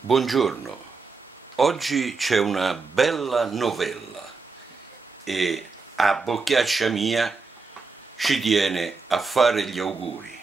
Buongiorno, oggi c'è una bella novella e a Bocchiaccia mia ci tiene a fare gli auguri.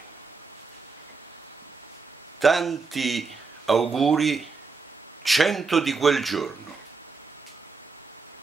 Tanti auguri, cento di quel giorno.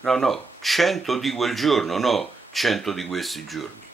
No, no, cento di quel giorno, no, cento di questi giorni.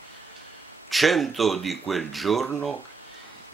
Cento di quel giorno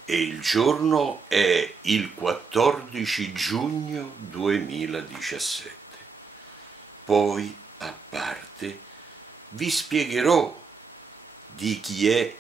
e il giorno è il 14 giugno 2017. Poi, a parte, vi spiegherò di chi è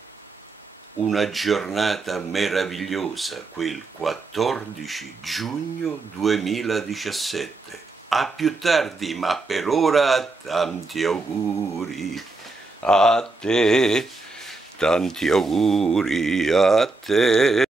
una giornata meravigliosa, quel 14 giugno 2017. A più tardi, ma per ora tanti auguri a te. Tanti auguri a te.